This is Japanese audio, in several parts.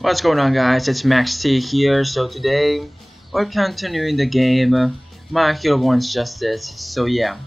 What's going on guys, it's Max T here, so today we're continuing the game uh, My Hero Wants Justice, so yeah,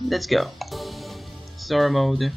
let's go. Story mode.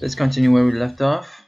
Let's continue where we left off.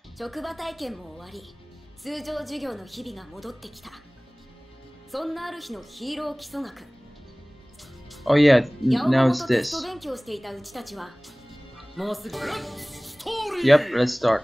職場体験も終わり通常授業の日々が戻ってきたそんなある日のヒーロー基礎学 Oh yeah, 山 now 本 it's とテスト this. 勉強していたうちたちはもうすぐ Yep, let's start.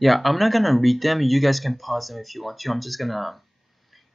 Yeah, I'm not gonna read them. You guys can pause them if you want to. I'm just gonna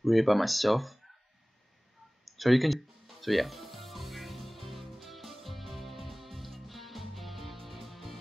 read it by myself. So you can. So yeah.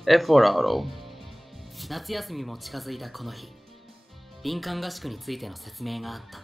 F4 auto. 夏休みも近づいたこの日。林間合宿についての説明があった。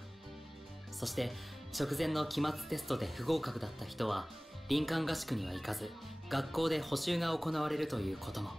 そして直前の期末テストで不合格だった人は林間合宿には行かず学校で補習が行われるということも。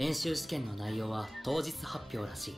演習試験の内容は当日発表らしい。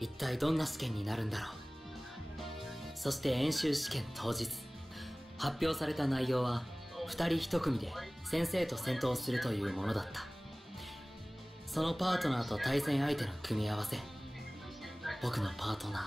一体どんな試験になるんだろう。そして演習試験当日。発表された内容は2人1組で先生と戦闘するというものだった。そのパートナーと対戦相手の組み合わせ。僕のパートナ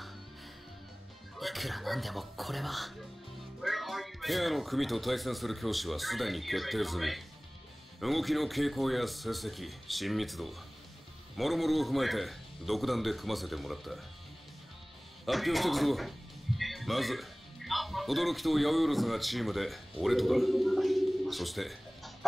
ー。いくらなんでもこれは。ペアの組と対戦する教師はすでに決定済み。動きの傾向や成績親密度もろもろを踏まえて独断で組ませてもらった。発表してくぞ。まず驚きと八百万がチームで俺とだ。そして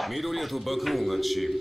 緑谷と爆音がチーム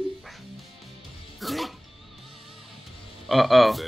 Uh oh. で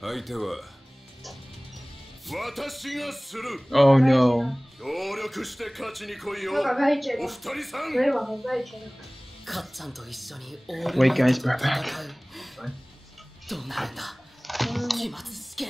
相手は私がする Oh no. 協力して勝ちに来いよお二人さんかっちゃんと一緒にオール Wait, マイト guys, と we're 戦 back. うどうなるんだ期末試験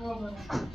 Oh my god.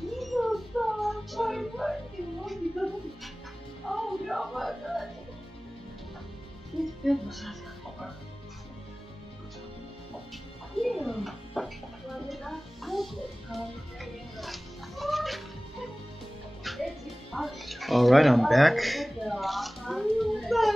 Alright, I'm back.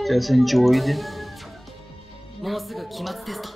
Just enjoyed it.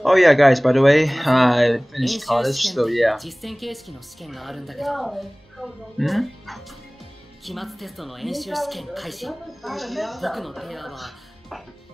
Oh yeah, guys, by the way, uh, I finished college, so yeah. Hmm? 期末テストの演習試験開始。僕のペアは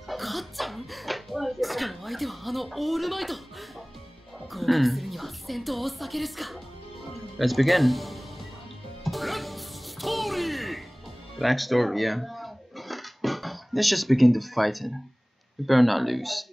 かっちゃん。しかも相手はあのオールマイト。合格するには戦闘を避けるしか。Let's begin. Black story, yeah. Let's just begin the fighting. We better not lose.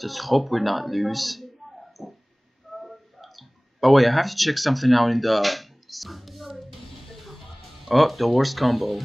Just hope we not lose. Oh wait, I have to check something out in the. Oh, the worst combo.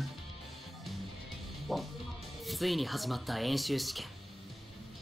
ついに始まった演習試験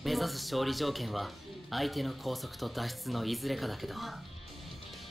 目指す勝利条件は相手の拘束と脱出のいずれかだけど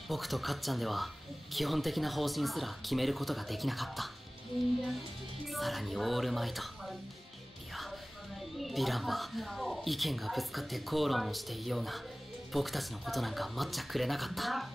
僕とかっちゃんでは基本的な方針すら決めることができなかったさらにオールマイトヴィランは意見がぶつかって口論をしていようが僕たちのことなんか待っちゃくれなかった。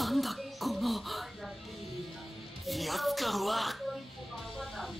なんだこのやつかは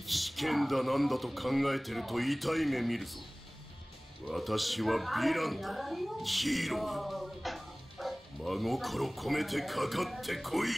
試験だなんだと考えてると痛い目見るぞ。私はヴィランだ。ヒーロー。よ真心込めてかかってこい。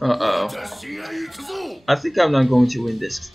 Uh oh. 私が行くぞ。I think I'm not going to win this.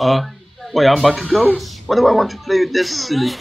Uh, Wait, I'm Bakugo? Why do I want to play with this silly?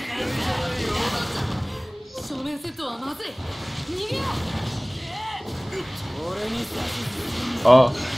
Oh,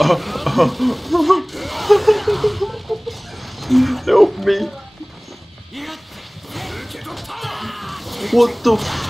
oh. Help me! What the f-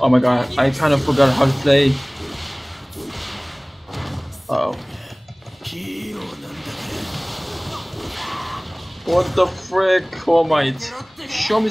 Oh my god, I kind of forgot how to play uh oh. What the frick? All might. Show me.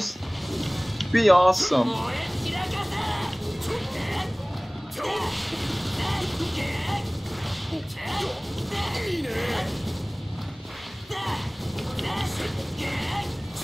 Be awesome.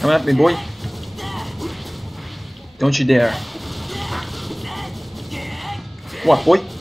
Come at me, boy. Don't you dare. What, boy?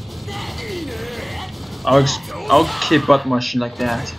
I'll, I'll keep butt machine like that.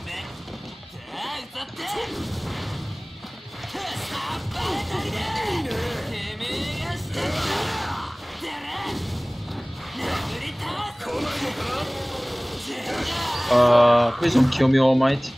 Uh, please don't kill me, All Might.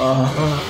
I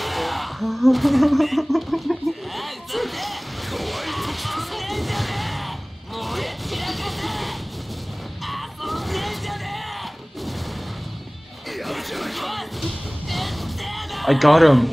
got him.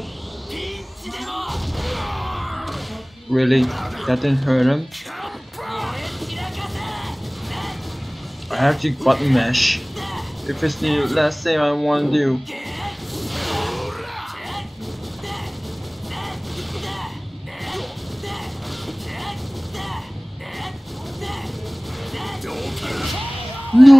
Really? That didn't hurt him? I have to button mash. If it's the last thing I want to do.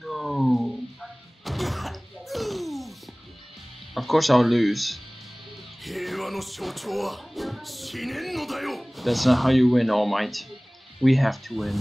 No. Of course I'll lose. That's not how you win, All Might. We have to win.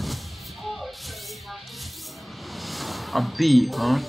A B, huh?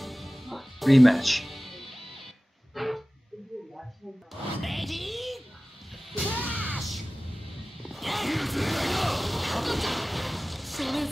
Rematch.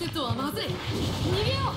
正面セットはまずい逃げよう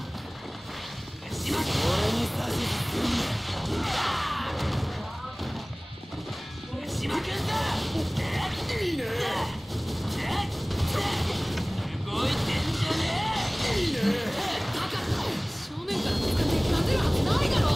正面からぶつかって勝てるはずないだろ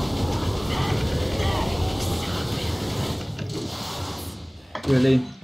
Really?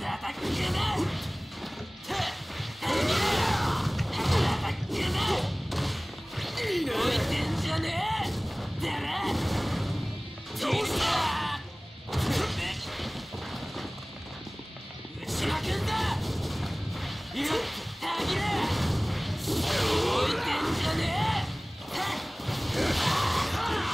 Zatak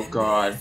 Oh god.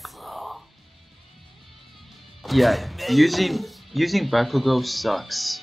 Yeah, using using Bakugo sucks.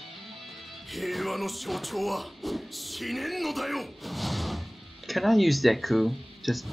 Can I use Deku? Just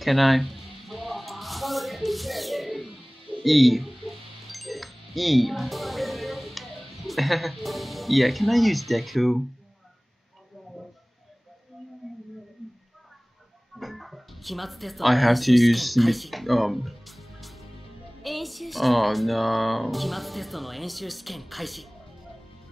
can I? E. E. yeah, can I use Deku? I have to use the um. Oh no.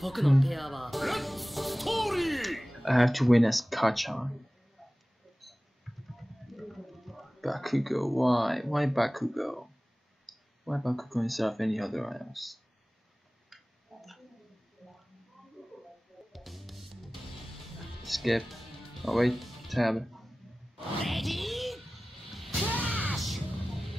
Hmm. I have to win as Kachan. Bakugo, why? Why Bakugo? Why Bakugo instead of any other else? Skip. Oh wait, tab. Ready?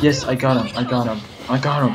Yes, I got him. I got him. I got him.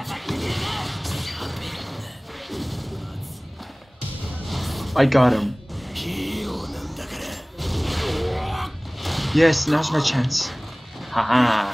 I got him. Yes, now's my chance. Haha.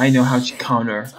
I know how to counter.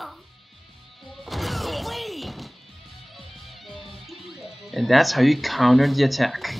And that's how you counter the attack.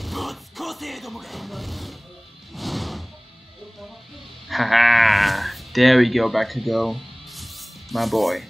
Haha, there we go, back to go, My boy,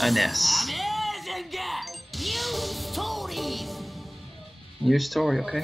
Aness. New story, okay.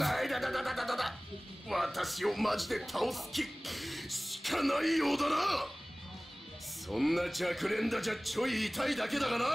そんな弱連打じゃちょい痛いだけだがな。よ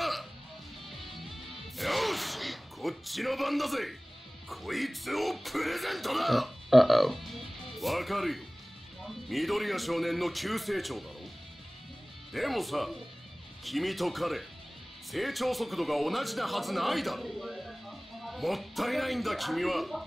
しこっちの番だぜ。こいつをプレゼントだ。Uh oh. わかるよ。緑谷少年の急成長だろ。でもさ君と彼成長速度が同じなはずないだろ。もったいないんだ君は。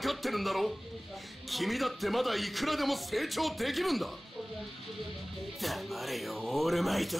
分かってるんだろ。君だってまだいくらでも成長できるんだ。黙れよオールマイト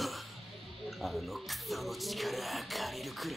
あのクソの力借りるくらい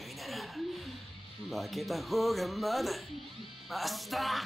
なら負けた方がまだマシだ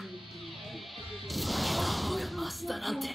マスターなんて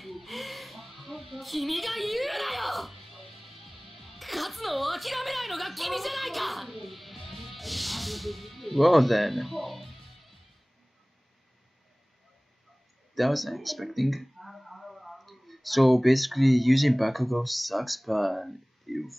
君が言うなよ勝つのを諦めないのが君じゃないか Well then. That was unexpected. So basically using Bakugo sucks, but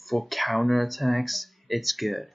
for counter attacks, it's good.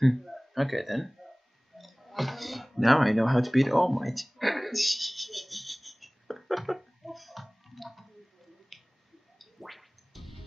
Hmm. okay then. Now I know how to beat All Might.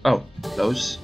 oh, those.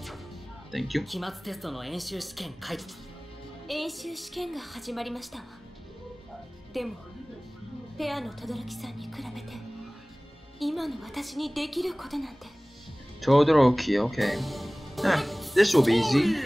Thank you. 期末テストの演習試験開演習試験が始まりましたわでもペアの轟さんに比べて 今の私にできることなんて Todoroki, okay. Ah, this will be easy.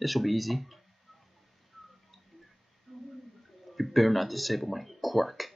This will be easy. You better not disable my quirk.「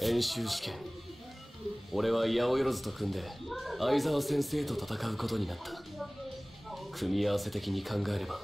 演習試験俺は八百万と組んで相沢先生と戦うことになった。組み合わせ的に考えれば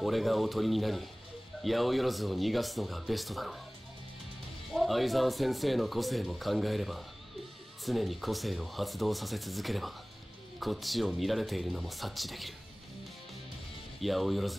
俺がおとりになり八百万を逃がすのがベストだろう。相沢先生の個性も考えれば常に個性を発動させ続ければこっちを見られているのも察知できる。八百万に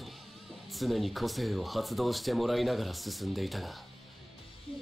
常に個性を発動してもらいながら進んでいたが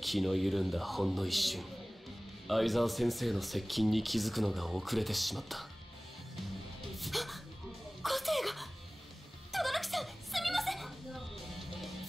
気の緩んだほんの一瞬。相沢先生の接近に気づくのが遅れてしまった。個性が轟さんすみませ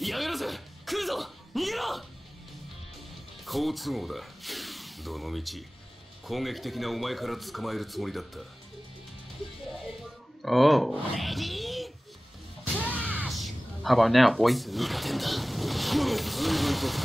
ん。やめろぜ来るぞ！逃げろ！好都合だ。どの道？攻撃的なお前から捕まえるつもりだった。Oh. How about now, boy? 随分と負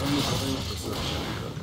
担の偏った姿じゃないか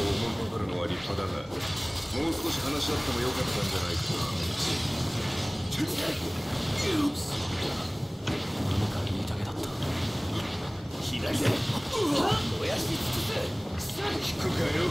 をおもんぱかるのは立派だがもう少し話し合ってもよかったんじゃないか何か言いたげだった左で燃やし尽くせ聞くかよ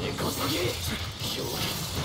根こそぎ氷結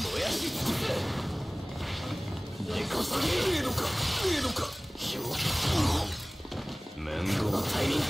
燃やし尽くせ根こそぎねえのかねえのか氷結面倒なタイミング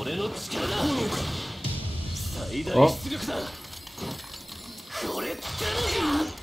俺の力だ最大出力だこれってのが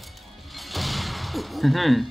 Hmm.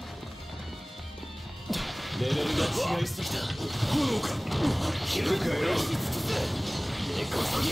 レベルが違いすぎた。炎か切るかよ根こそぎ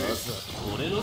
まずは俺の力を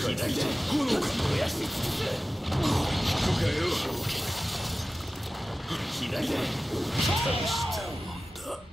左で炎が燃やし尽くす左で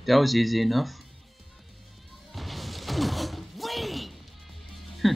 That was easy enough. Hmm.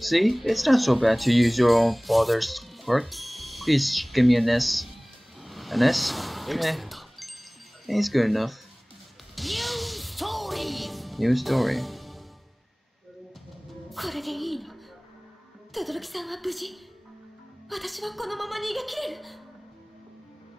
See, it's not so bad to use your own father's quirk. Please give me an S. An S? Eh. It's good enough. New story. New story. これでいいの？轟さんは無事私はこのまま逃げ切れる。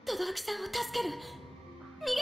轟さんを助ける。逃げる。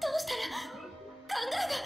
どうしたら考えが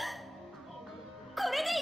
これでい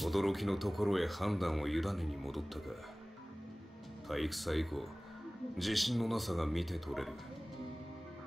いの？驚きのところへ判断を委ねに戻ったか。体育祭以降自信のなさが見て取れる。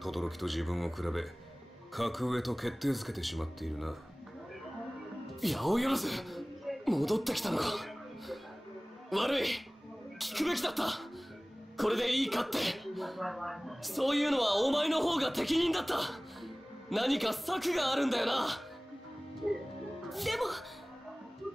轟と自分を比べ格上と決定づけてしまっているな。八百万。戻ってきたのか。悪い。聞くべきだった。これでいいかって。そういうのはお前の方が適任だった。何か策があるんだよな。でも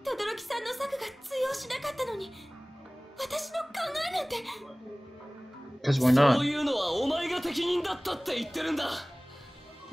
轟さんの策が通用しなかったのに私の考えなんて。そう?いうのはお前が適任だったって言ってるんだ。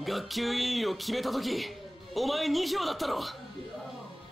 学級委員を決めた時お前2票だったろ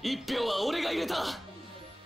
1票は俺が入れた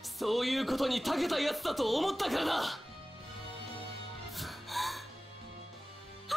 そういうことに長けたやつだと思ったからだあ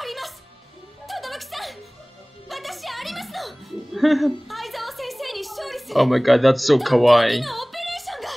ります轟さん私ありますの相沢先生に勝利する Oh my god, that's so kawaii. オペレーションが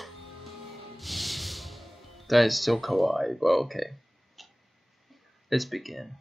That is so kawaii, but okay. Let's begin.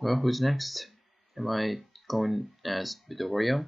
Well, who's next? Am I going as Midoriya?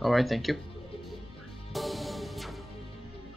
Alright, thank you.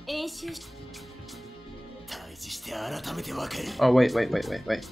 演習し対峙して改めて分ける Oh, wait, wait, wait, wait, wait.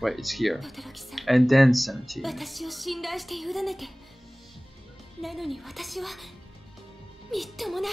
Wait, it's here. 轟さん And then 17. 私を信頼して委ねてなのに私は みっともない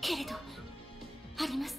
けれどあります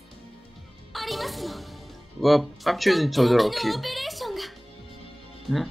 ありますの Hmm?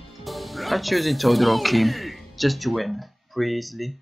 I'm choosing Todoroki just to win pretty easily.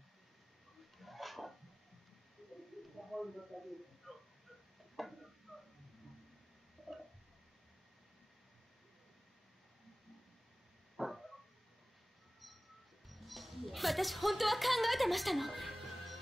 私本当は考えてましたの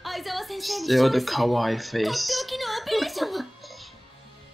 相沢先生に勝利する kawaii とって face. おきのオペレーションを。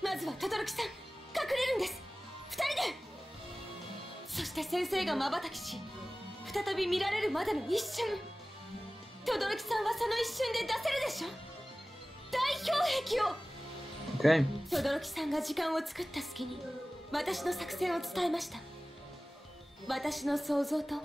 まずは轟さん隠れるんです。二人で。そして先生がまばたきし再び見られるまでの一瞬。轟さんはその一瞬で出せるでしょ。大氷壁を。Okay. 轟さんが時間を作った隙に私の作戦を伝えました。私の想像と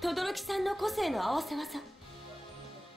轟さんの個性の合わせ技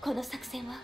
この作戦は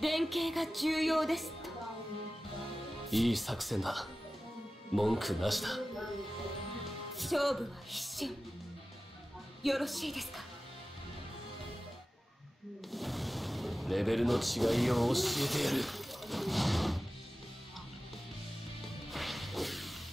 連携が重要です。といい作戦だ。文句なしだ。勝負は一瞬よろしいですか？レベルの違いを教えてやる。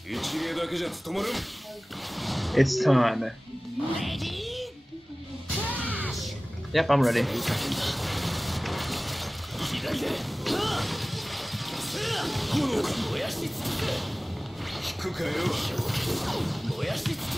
一芸だけじゃ務まる。It's time. Yep, I'm ready. 左で燃やし尽く引くかよ燃やし尽くす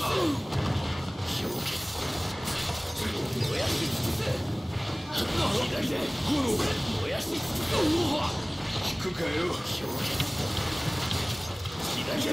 氷結燃やし尽くす左で燃やし尽くす引くかよ左で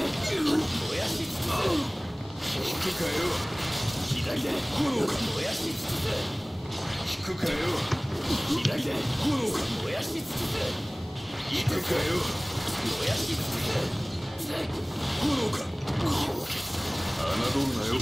燃やし尽くす引くかよ左で燃やし尽く 引くかよ左で燃やし尽くす引くかよ燃やし尽くす炎か侮るなよ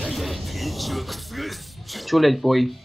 ピンチは覆す Too late, boy.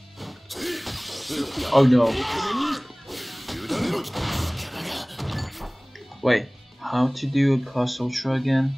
Oh no. 委ねろ Wait, how to do plus ultra again?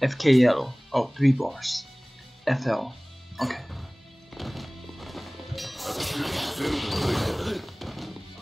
FKL. Oh, three bars. FL. Okay.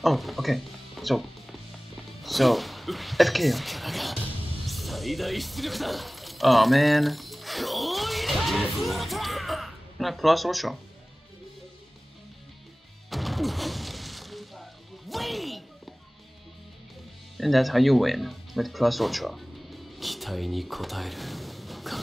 Oh, okay. So, so FKL. 最大出力だ Oh man. No, plus ultra. And that's how you win with plus ultra. 期待に応えるか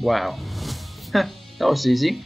Wow. that was easy.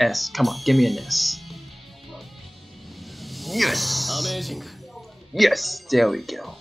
S, come on, give me an S. Yes! Amazing. Yes, there we go.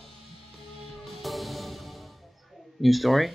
New story?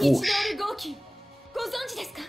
1ドル合金ご存知ですか？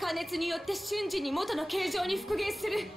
加熱によって瞬時に元の形状に復元する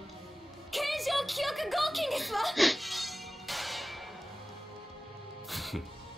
形状記憶合金ですわ。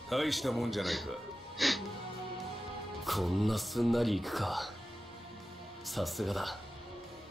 大したもんじゃないか。こんなすんなりいくか。さすがだ。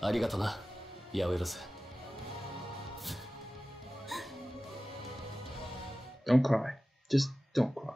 ありがとな。やめろロス Don't cry. Just don't cry.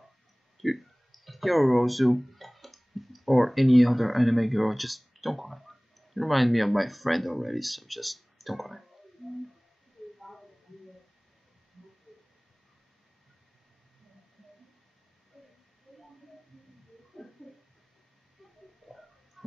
Yororozu or any other anime girl, just don't cry. You remind me of my friend already, so just don't cry.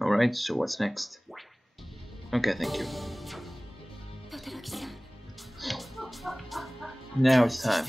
Alright, so what's next? Okay, thank you. Now it's time.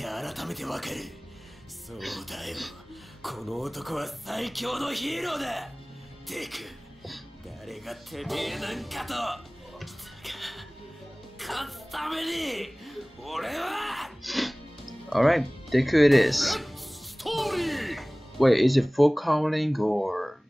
この男は最強のヒーローだデク誰がてめえなんかと勝つために俺は Alright, Deku it is. Wait, is it full cowling or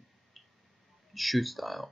shoot style?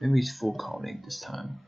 Maybe it's full cowling this time.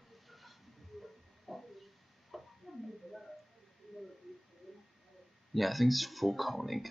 Yeah, I think it's full cowling.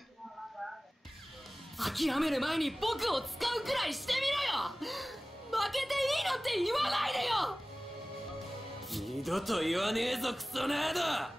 諦める前に僕を使うくらいしてみろよ！負けていいのって言わないでよ！二度と言わねえぞクソナード！あ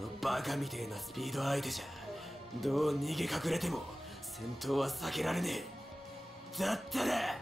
のバカみてえなスピード相手じゃどう逃げ隠れても戦闘は避けられねえ。だったら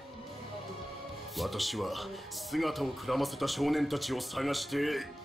私は姿をくらませた少年たちを探して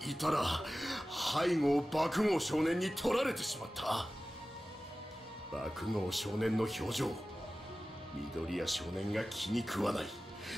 いたら背後を爆豪少年に取られてしまった爆豪少年の表情。緑谷少年が気に食わない。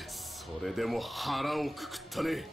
それでも腹をくくったね。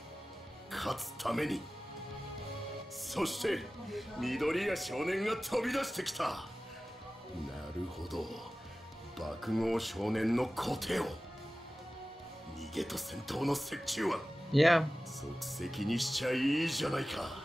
勝つために。そして緑谷少年が飛び出してきた。なるほど。爆豪少年の小手を。逃げと戦闘の折衷は Yeah, 即席にしちゃいいじゃないか。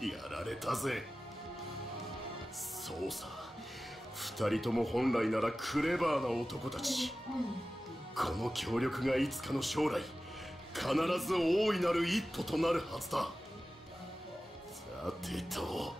やられたぜ。そうさ二人とも本来ならクレバーな男たち。この協力がいつかの将来必ず大いなる一歩となるはずだ。さてと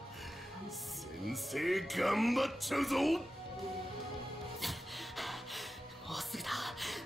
先生頑張っちゃうぞ。もうすぐだ。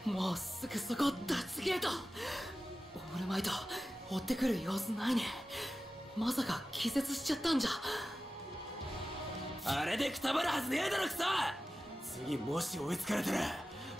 もうすぐそこ脱ゲートオールマイト追ってくる様子ないね。まさか気絶しちゃったんじゃ。あれでくたばるはずねえだろクソ。次もし追いつかれたら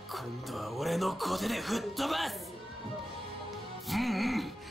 今度は俺の小手で吹っ飛ばす。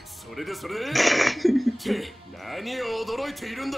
それでそれで。って何を驚いているんだ。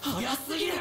早すぎる。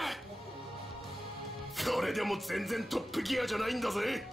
これでも全然トップギアじゃないんだぜ。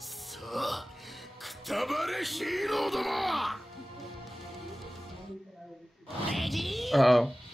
さあくたばれヒーローども。Uh oh. 超えるあ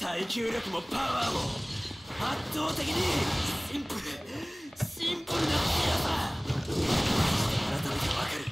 耐久力もパワーも圧倒的にシンプル。シンプルな強さ改めてわかる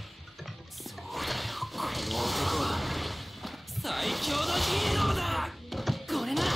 そうだよこの男は最強のヒーローだ。これなら。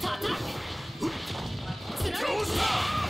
叩く。Bakugo. 今度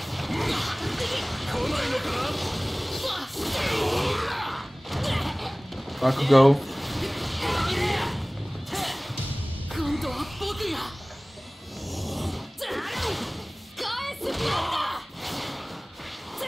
Bakugo.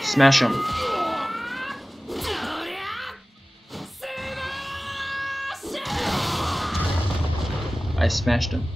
Smash him. I smashed him.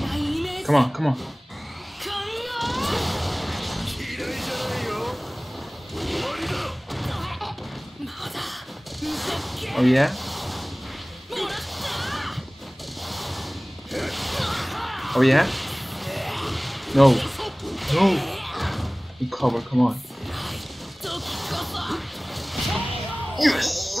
Yes!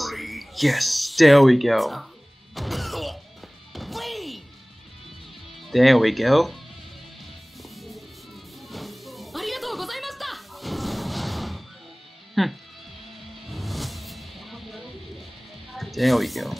Yes, there we go. There we go. Hm. There we go.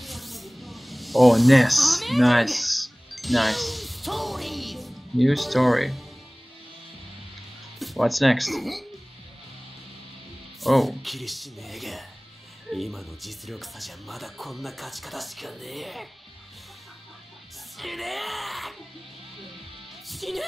Oh, Ness. Nice. Nice. New story. What's next? Oh. 今の実力差じゃまだこんな勝ち方しかねえ。死ね。死ぬ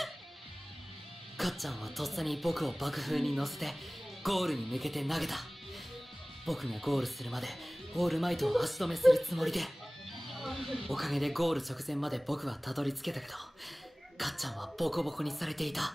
かっちゃんはとっさに僕を爆風に乗せてゴールに向けて投げた。僕がゴールするまでオールマイトを足止めするつもりで。おかげでゴール直前まで僕はたどり着けたけどかっちゃんはボコボコにされていた。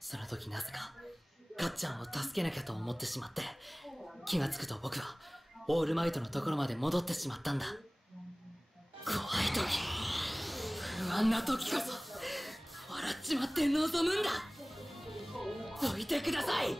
その時なぜかかっちゃんを助けなきゃと思ってしまって。気がつくと僕はオールマイトのところまで戻ってしまったんだ。怖い時。不安な時こそ笑っちまって望むんだ。どいてください。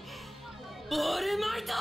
オールマイト。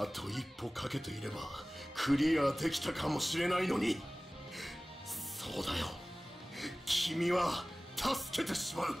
あと一歩かけていればクリアできたかもしれないのに。そうだよ。君は助けてしまう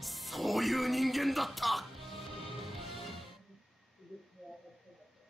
そういう人間だった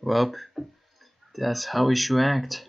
well, that's how we should act.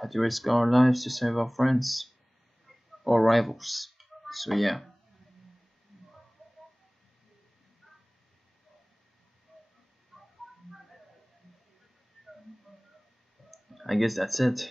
Had to risk our lives to save our friends or rivals. So yeah. I guess that's it.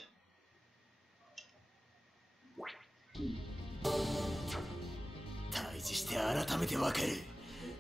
対峙して改めてわかる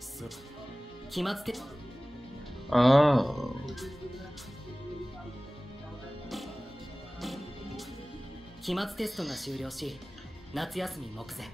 そ期末テ Oh. 期末テストが終了し夏休み目前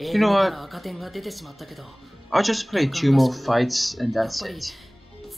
You know what? 英語から赤点が出てしまったけど I'll just play two more fights and that's it.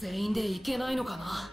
全員でいけないのかな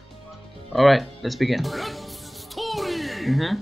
Alright, let's begin. ストーリー Mm-hmm.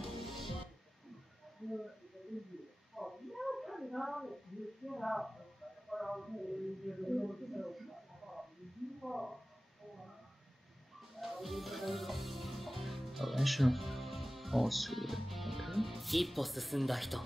一歩進んだ人。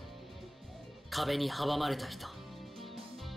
壁に阻まれた人。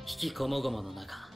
引きこもごもの中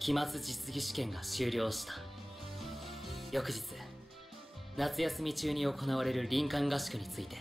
期末実技試験が終了した翌日夏休み中に行われる。林間合宿について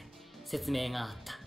説明があった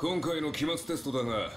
今回の期末テストだが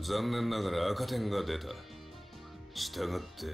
残念ながら赤点が出た。したがって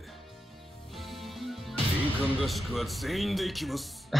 林間合宿は全員で行きます。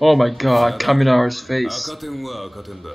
Oh my god, Kamina's face. 赤点は赤点だ。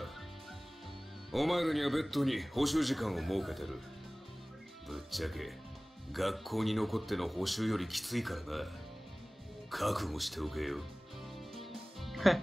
お前らには別途に補習時間を設けてる。ぶっちゃけ学校に残っての補習よりきついからな。覚悟しておけよ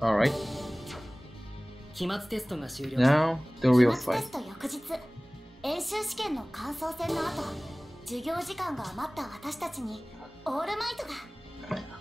Alright, 期末テストが終了し now the 期 real 末テ fight. スト翌日演習試験の感想戦の後授業時間が余った私たちにオールマイトが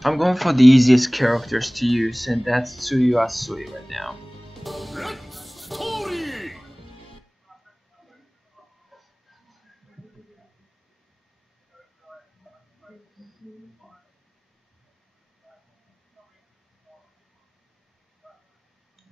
I'm going for the easiest characters to use, and that's Tsuyu Asui right now.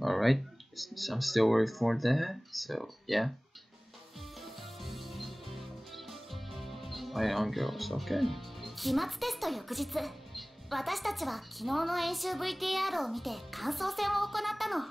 Alright, so I'm still waiting for that, so yeah. Right on girls, okay. 期末テスト翌日私たちは昨日の演習 VTR を見て感想戦を行ったの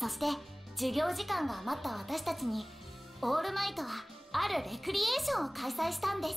そして授業時間が余った私たちにオールマイトはあるレクリエーションを開催したんです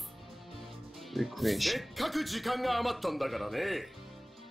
Recreation. せっかく時間が余ったんだからね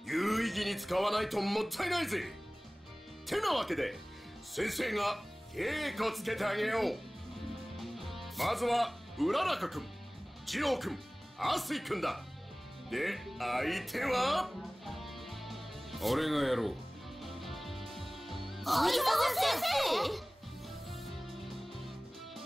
有意義に使わないともったいないぜてなわけで先生が稽古つけてあげよう。まずはうららかくん次郎くんあすいくんだ。で相手は？俺がやろう。相沢先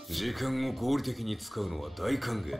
時間を合理的に使うのは大歓迎だ。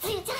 生つゆちゃん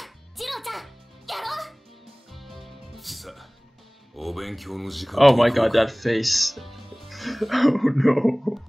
Oh my god, that face. oh no.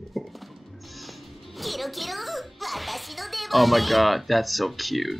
Oh my god, that's so cute.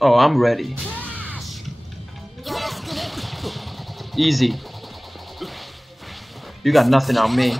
Oh, I'm ready. Easy. You got nothing on me.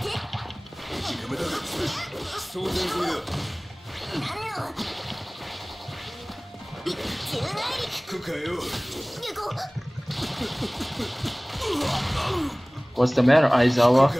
What's the matter, Aizawa?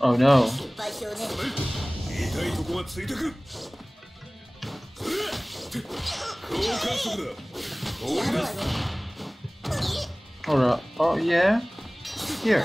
Oh no. Alright, oh yeah? Here.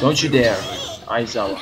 Don't you dare, Aizawa.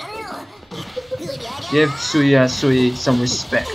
Give Suya Sui some respect.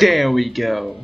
There we go.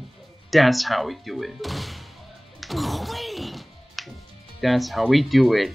That's how we do it. That's how we do it.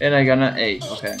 And I got an 8. Okay.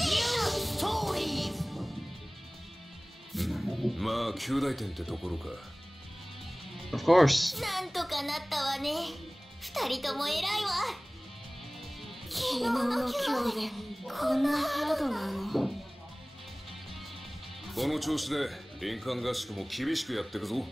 まあ旧大点ってところか? Of course. なんとかなったわね二人とも偉いわ昨日の今日でこんなハードなの?この調子で林間合宿も厳しくやってくぞ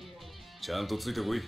ちゃんとついてこい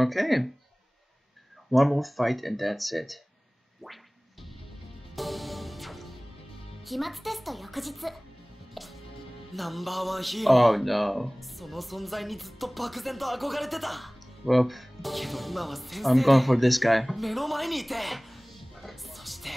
Okay. One more fight and that's it. 期末テスト翌日ナンバーワンヒーロ Oh no. ーその存在にずっと漠然と憧れてた Well, けど今は先 I'm going 生 for this guy. で目の前にいてそして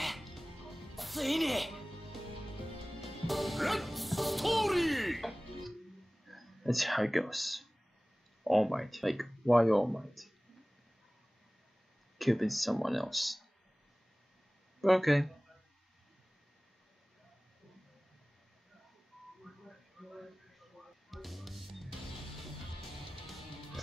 ついにライストーリー That's how it goes. All Might. Like, why All Might? Could be someone else. But okay.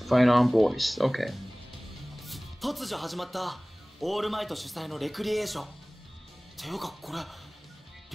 Fight on boys. Okay. 突如始まったオールマイト主催のレクリエーションていうかこれ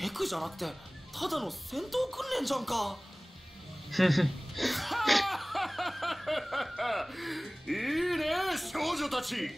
レクじゃなくてただの戦闘訓練じゃんか いいね少女たち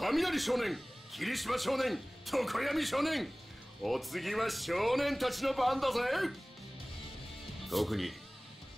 雷少年霧島少年常闇少年お次は少年たちの番だぜ。特に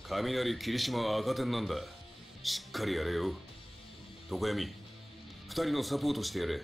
雷霧島は赤点なんだ。しっかりやれよ。常闇二人のサポートしてやれ。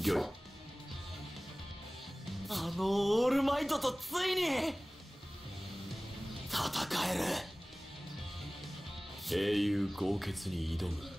ギョイ。あのオールマイトとついに戦える。英雄豪傑に挑む。か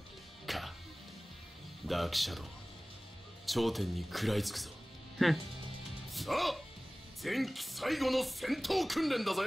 ダークシャドウ。頂点に食らいつくぞ。さあ前期最後の戦闘訓練だぜ。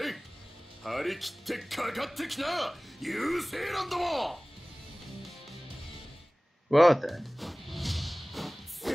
張り切ってかかってきな優勢なんだも Well then. テ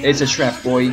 It's a trap, boy.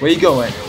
Where you going?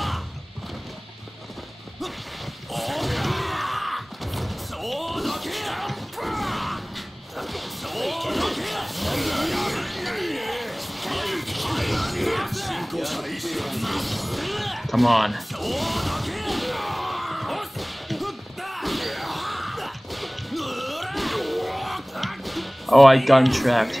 gun trapped.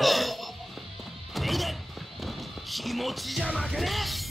Oh.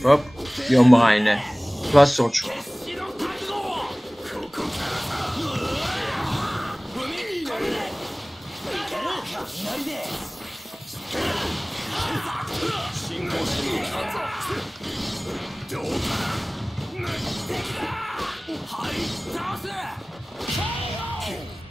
Up, you're mine. Plus Ultra.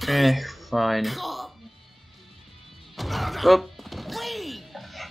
Eh, fine. Oh.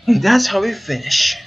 And that's how we finish.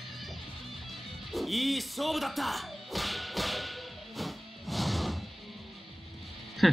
and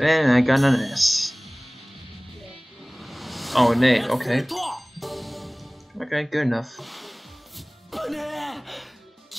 eh, I got an S. Oh, nay, okay. Okay, good enough.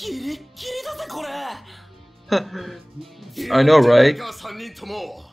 ねえギリッギリだぜこれ。I know, right? 3人とも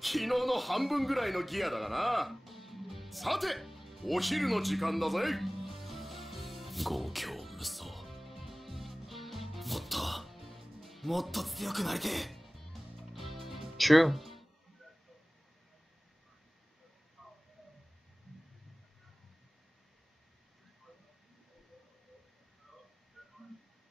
昨日の半分ぐらいのギアだがな。さてお昼の時間だぜ。豪強無双もっともっと強くなりてえ。True.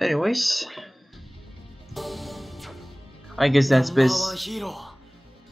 Anyways, I guess that's ナンバーワン best. ヒーロー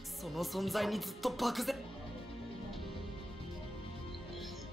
その存在にずっと漠然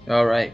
All right.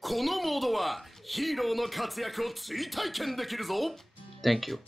このモードはヒーローの活躍を追体験できるぞ Thank you.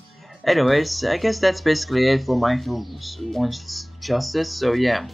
Anyways, I guess that's basically it for my Who Wants Justice. So yeah,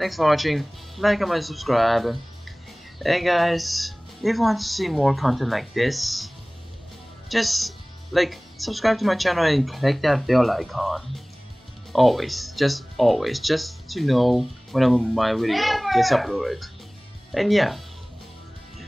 thanks for watching. Like, comment, subscribe. And guys, if you want to see more content like this, just like subscribe to my channel and click that bell icon. Always, just always, just to know whenever my video gets uploaded. And yeah,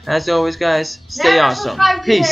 as always, guys, stay Never awesome. Peace.